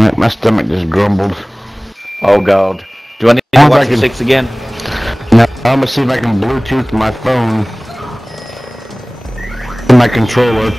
Damn my stomach just grumbled. Oh god. Do I need to watch back the six again? Now, I'm gonna see if I can Bluetooth my phone. to My controller.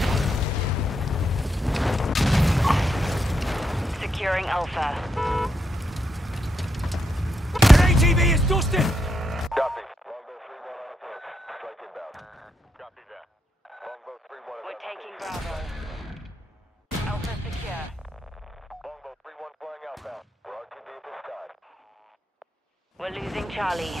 Losing Charlie.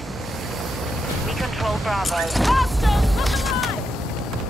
We control Bravo.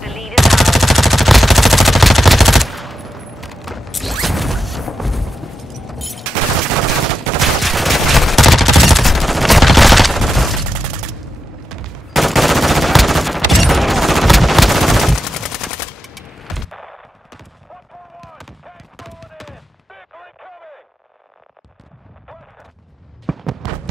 The lead is ours.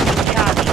Taking Charlie.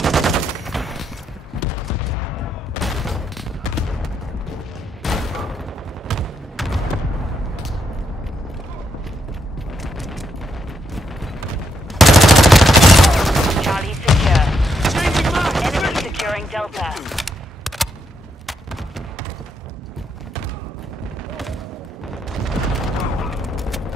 Charlie secure. Changing mine! Enemy securing Delta.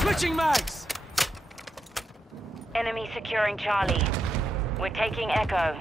Switching mags! Enemy securing Charlie. We're taking Echo.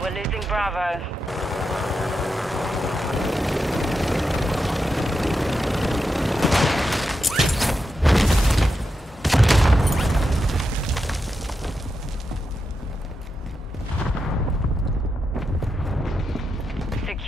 We're losing Bravo.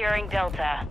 Securing Delta.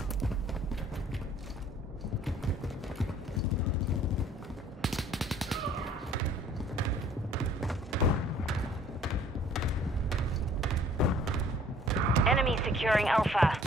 Enemy securing Alpha.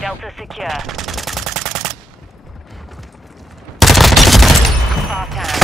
Delta secure. Fast hand.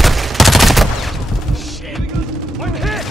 I'm hit!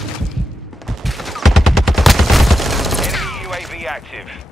Enemy UAV active.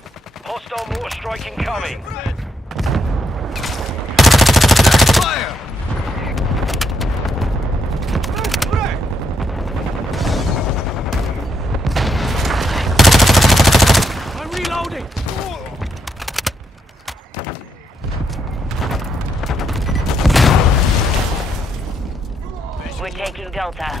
Delta.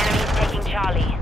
Enemies taking Charlie.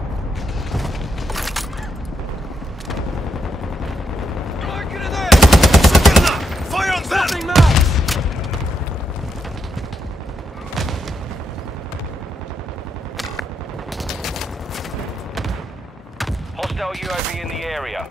Hostile UAV in the area.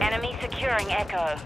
Enemy securing Echo.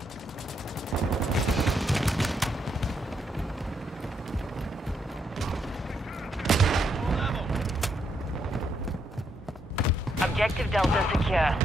Objective Delta secure.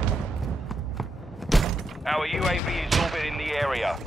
Our UAV is orbiting the area.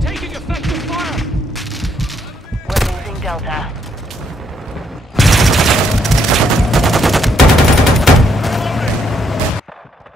Taking effective fire! We're losing Delta.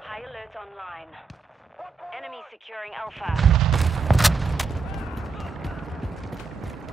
High alert online. Enemy securing Alpha.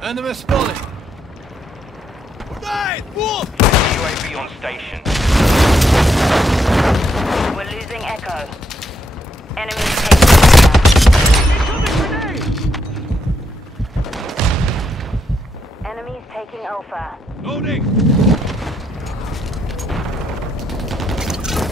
Enemy spotted! Right! Wolf! UAV on station. We're losing Echo. Enemy taking Alpha. Incoming grenade! Enemies taking Alpha. Loading!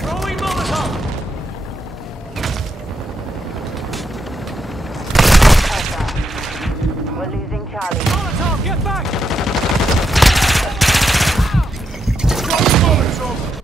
Throwing Molotov! Alpha. We're losing Charlie. Molotov, get back! Molotov!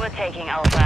We're taking Alpha.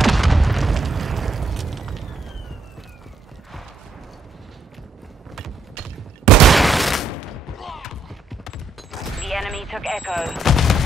The enemy took Echo.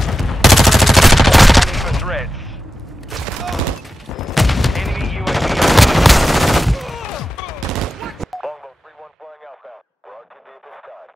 For threats. Enemy UAV Longbow 3-1 flying outbound. We're RTB at this time.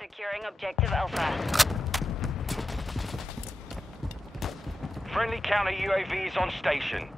Securing objective Alpha. Friendly counter UAV is on station.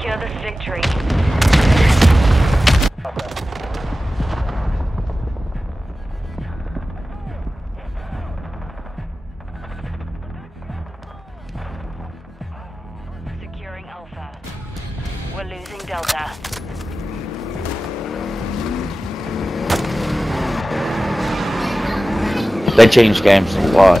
They change games a lot.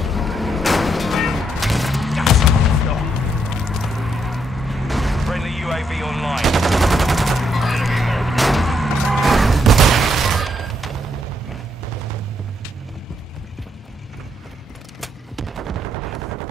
Friendly UAV online.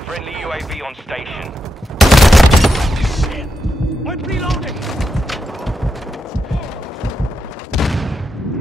Friendly UAV on station. I'm reloading!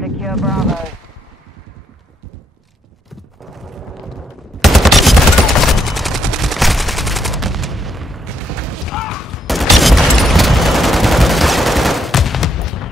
Secure Bravo.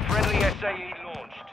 Friendly SAE launched.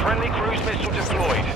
Friendly cruise missile deployed.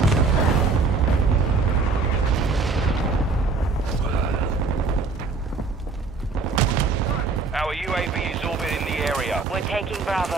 Our UAV is orbiting the area. We're taking Bravo.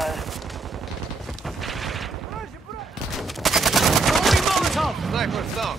Throwing Molotov! Sniper down.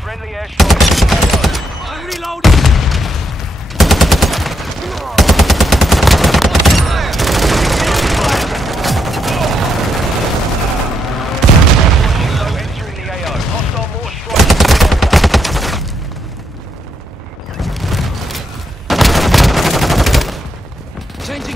Friendly airstrike. I'm reloading! Hostile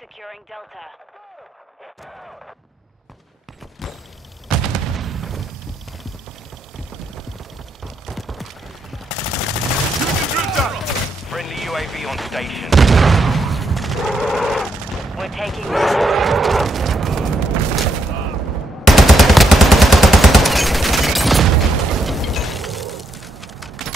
Securing Delta. Friendly UAV on station. We're taking...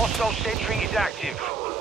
Hostile sentry is active.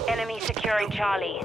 Enemy securing Charlie.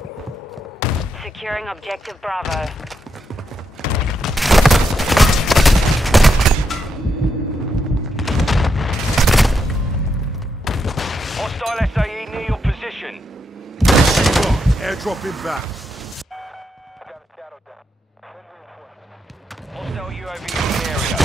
Securing objective Bravo. Hostile SAE near your position. Airdrop inbound. Hostile UAV in the area.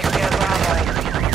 Secure Bravo.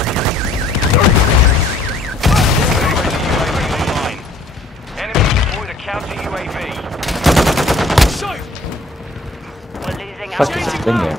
UAV online. Enemy deployed a counter UAV. Sight! We're losing Fuck is this thing here?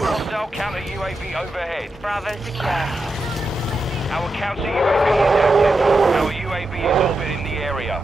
Hostile counter UAV overhead. Bravo secure. Our counter UAV is active. Our UAV is orbiting the area.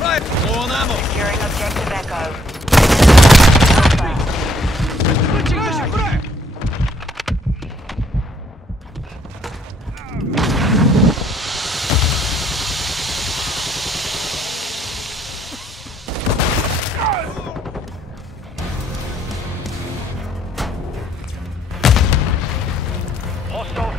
Right, low on ammo. Securing objective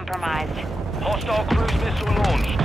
compromised. Hostile cruise missile launched.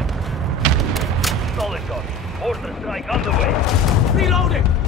Solid gun. Mortar strike on the way. Reloading.